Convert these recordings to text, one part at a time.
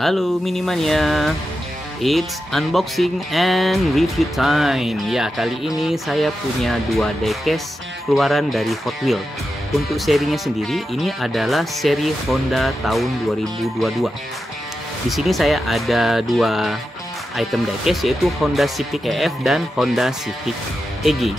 Halo Minimania. It's unboxing and review time. Ya kali ini saya punya dua diecast keluaran dari Hot Wheels. Untuk serinya sendiri ini adalah seri Honda tahun 2022 Di sini saya ada dua item diecast yaitu Honda Civic EF dan Honda Civic EG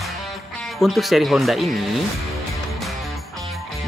Untuk seri Honda ini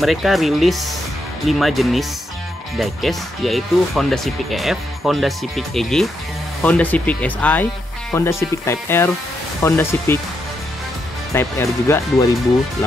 mereka rilis 5 jenis diecast yaitu Honda Civic EF, Honda Civic EG, Honda Civic SI, Honda Civic Type R, Honda Civic Type R juga 2018.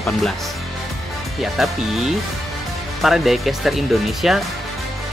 Ya, tapi para diecaster Indonesia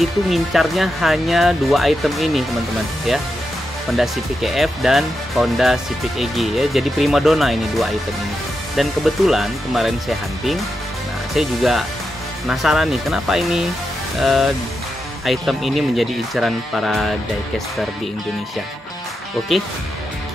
itu ngincarnya hanya dua item ini, teman-teman, ya. Honda Civic EF dan Honda Civic EG ya. Jadi primadona ini dua item ini. Dan kebetulan kemarin saya hunting, nah saya juga penasaran nih kenapa ini uh, item ini menjadi incaran para diecaster di Indonesia. Oke,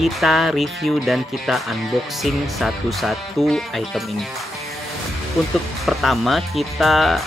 kita review dan kita unboxing satu-satu item ini. Untuk pertama kita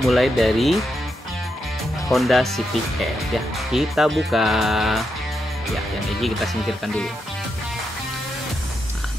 mulai dari Honda Civic E ya. Kita buka ya yang ini kita singkirkan dulu.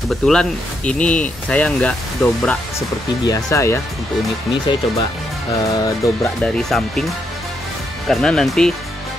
Kebetulan ini saya nggak dobrak seperti biasa ya untuk unit ini saya coba uh, dobrak dari samping. Karena nanti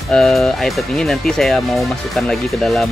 uh, item ini nanti saya mau masukkan lagi ke dalam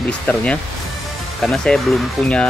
blisternya. Karena saya belum punya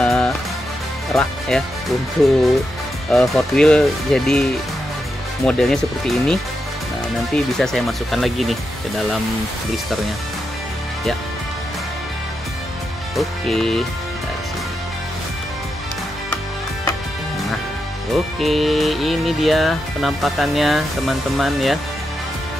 rak ya untuk uh, Hot Wheel. Jadi modelnya seperti ini. Nah, nanti bisa saya masukkan lagi nih ke dalam blisternya. Ya. Oke. okay. Oke, ini dia penampakannya teman-teman ya.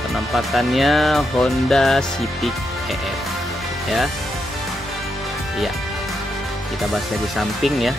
Penampakannya Honda Civic EF ya. Iya. Kita bahas dari samping ya.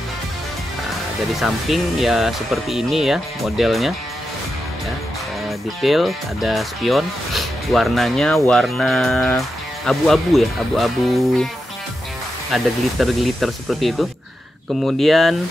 Nah, dari samping ya seperti ini ya modelnya. Ya, e, detail ada spion. Warnanya warna abu-abu ya, abu-abu ada glitter-glitter seperti itu. Kemudian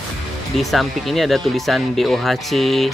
di samping ini ada tulisan DOHC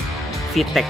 VTEC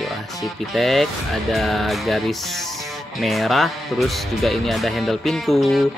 DOHC VTEC ada garis merah terus juga ini ada handle pintu.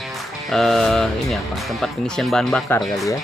Uh, ini apa? Tempat pengisian bahan bakar kali ya.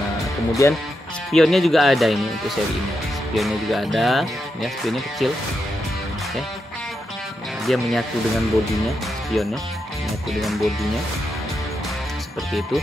Nah kemudian spionnya juga ada ini untuk seri ini. Spionnya juga ada. Ya spionnya kecil. Oke. Nah, dia menyatu dengan bodinya spionnya. Menyatu dengan bodinya. Seperti itu.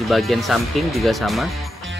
Di bagian samping juga sama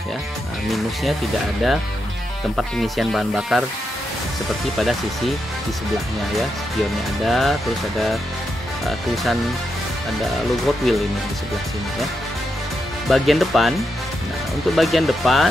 ya. Nah, minusnya tidak ada tempat pengisian bahan bakar seperti pada sisi di sebelahnya ya. Spionnya ada terus ada uh, tulisan ada logo Hot Wheel ini di sebelah sini ya. Bagian depan nah untuk bagian depan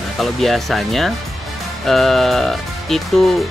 nah kalau biasanya uh, itu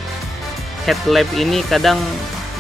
headlamp ini kadang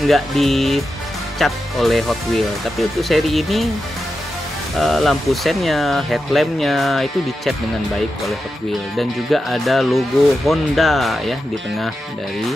nggak dicat oleh Hot Wheel tapi untuk seri ini uh, lampu sennya, headlampnya itu dicat dengan baik oleh Hot Wheels dan juga ada logo Honda ya di tengah dari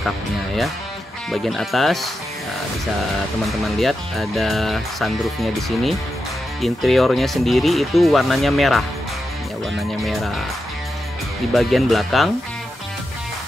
cupnya ya. Bagian atas nah, bisa teman-teman lihat ada sunroofnya di sini. Interiornya sendiri itu warnanya merah, ya warnanya merah. Di bagian belakang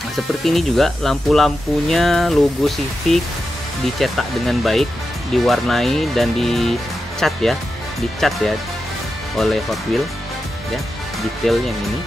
nah, seperti ini juga lampu-lampunya logo Civic dicetak dengan baik, diwarnai dan dicat ya dicat ya oleh Hot Wheel ya detail yang ini.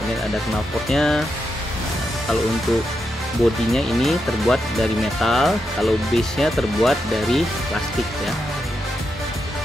Kemudian ada knalpotnya. Nah, kalau untuk bodinya ini terbuat dari metal kalau base nya terbuat dari plastik ya.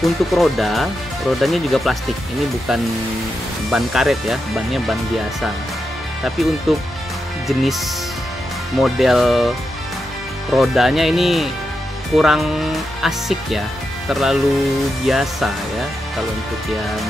Untuk roda rodanya juga plastik. Ini bukan ban karet ya bannya ban biasa. Tapi untuk jenis model rodanya ini kurang asik ya terlalu biasa ya kalau untuk yang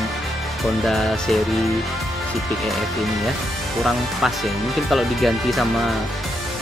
Honda seri Civic EF ini ya kurang pas ya. Mungkin kalau diganti sama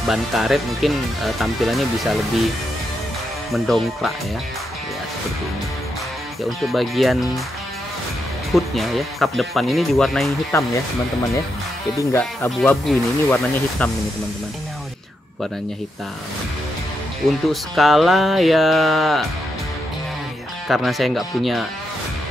ban karet mungkin uh, tampilannya bisa lebih mendongkrak ya. Ya seperti ini. Ya untuk bagian hoodnya ya kap depan ini diwarnai hitam ya teman-teman ya. Jadi nggak abu-abu ini ini warnanya hitam ini teman-teman. Warnanya hitam. Untuk skala ya karena saya nggak punya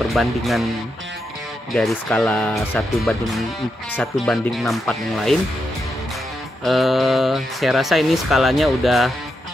perbandingan dari skala satu banding satu banding 64 yang lain eh, saya rasa ini skalanya udah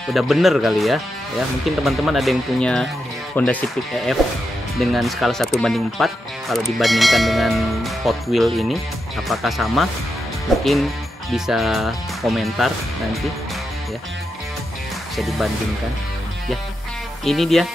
udah bener kali ya. Ya mungkin teman-teman ada yang punya Honda Civic EF dengan skala 1 banding 4 kalau dibandingkan dengan Hot Wheel ini apakah sama? Mungkin bisa komentar nanti ya. Bisa dibandingkan. Ya ini dia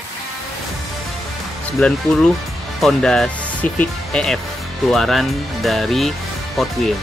90 Honda Civic EF keluaran dari Hot Wheels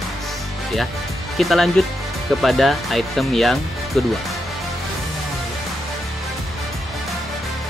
ya. Kita lanjut kepada item yang kedua.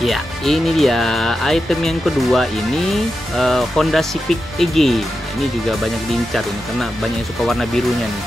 Ya ini dia item yang kedua ini uh, Honda Civic EG nah, ini juga banyak diincar ini karena banyak yang suka warna birunya nih.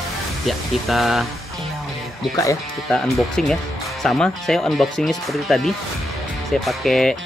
Ya kita buka ya kita unboxing ya. Sama saya unboxingnya seperti tadi. Saya pakai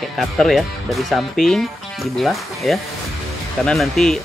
kayak cutter ya dari samping dibelah ya. Karena nanti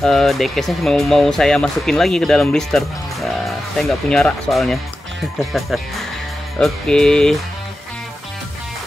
uh, dekesnya mau mau saya masukin lagi ke dalam blister. Nah, saya nggak punya rak soalnya. Oke.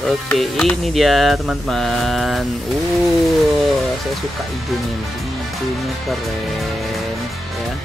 Oke ini dia teman-teman. Uh saya suka hijaunya hijaunya keren ya.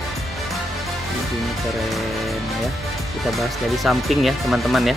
Hijaunya keren ya. Kita bahas dari samping ya teman-teman ya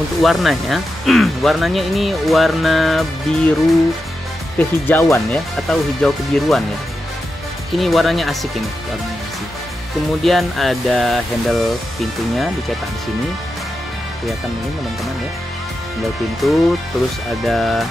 untuk warnanya warnanya ini warna biru kehijauan ya atau hijau kebiruan ya. Ini warnanya asik ini warnanya asik. Kemudian ada handle pintunya dicetak di sini. Kelihatan ini teman-teman ya. Handle pintu terus ada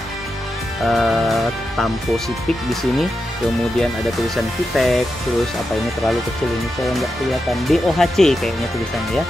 uh, tampo sipik di sini. Kemudian ada tulisan Vitek terus apa ini terlalu kecil ini saya nggak kelihatan. DOHC kayaknya tulisannya ya.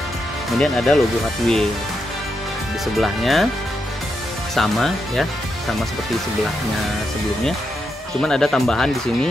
Kemudian ada logo Hot Wheels di sebelahnya sama ya. Sama seperti sebelahnya sebelumnya. Cuman ada tambahan di sini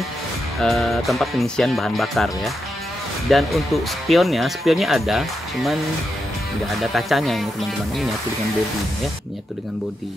eh, tempat pengisian bahan bakar ya. Dan untuk spionnya spionnya ada cuman nggak ada kacanya ini teman-teman. Ini nyatu dengan bodi ya. Nyatu dengan bodi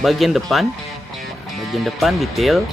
bagian depan nah, bagian depan detail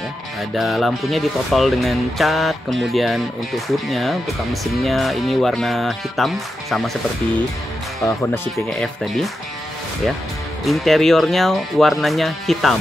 ya. Ada lampunya ditotol dengan cat kemudian untuk hoodnya untuk mesinnya ini warna hitam sama seperti uh, Honda Civic EF tadi ya. Interiornya warnanya hitam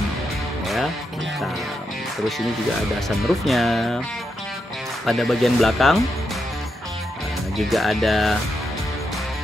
ya. Hitam. Terus ini juga ada sunroofnya. Pada bagian belakang. Uh, juga ada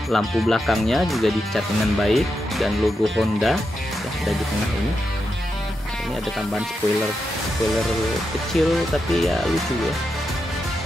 lampu belakangnya juga dicat dengan baik dan logo Honda ya, ada di tengah ini. Ini ada tambahan spoiler spoiler kecil tapi ya lucu ya.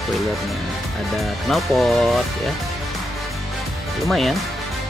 Spoilernya. Ada knalpot ya. Lumayan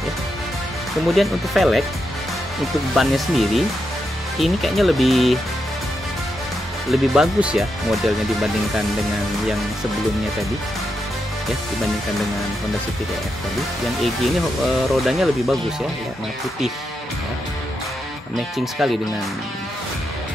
ya. kemudian untuk velg untuk bannya sendiri ini kayaknya lebih lebih bagus ya modelnya dibandingkan dengan yang sebelumnya tadi ya dibandingkan dengan Honda Civic EF tadi yang EG ini uh, rodanya lebih bagus ya warna putih ya. matching sekali dengan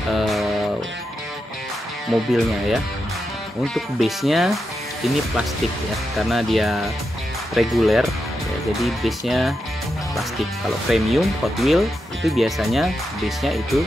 uh, mobilnya ya untuk base nya ini plastik ya karena dia reguler ya, jadi base nya plastik. Kalau premium Hot Wheel itu biasanya base nya itu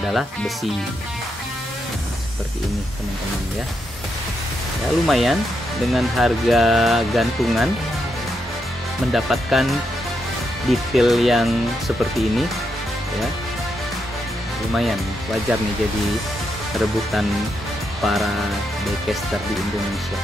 adalah besi. Nah, seperti ini teman-teman ya. Ya lumayan. Dengan harga gantungan mendapatkan detail yang seperti ini ya. Lumayan wajar nih jadi rebutan para daycaster di Indonesia.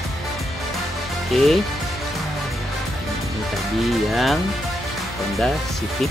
Oke ini tadi yang Honda Civic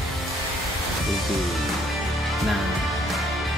itu nah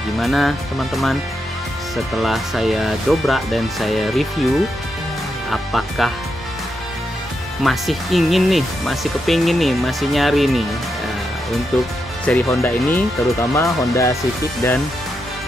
gimana teman-teman? Setelah saya dobrak dan saya review apakah masih ingin nih masih kepingin nih masih nyari nih ya, untuk seri Honda ini terutama Honda Civic dan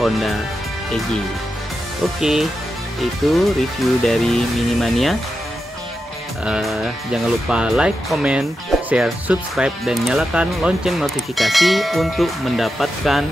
Honda EG oke itu review dari Minimania uh, jangan lupa like, comment, share, subscribe, dan nyalakan lonceng notifikasi untuk mendapatkan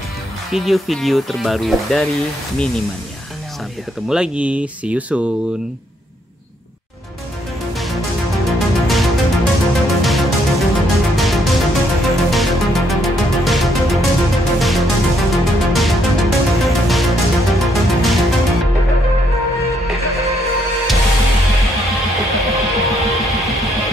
video-video terbaru dari Minimania. Sampai ketemu lagi, see you soon.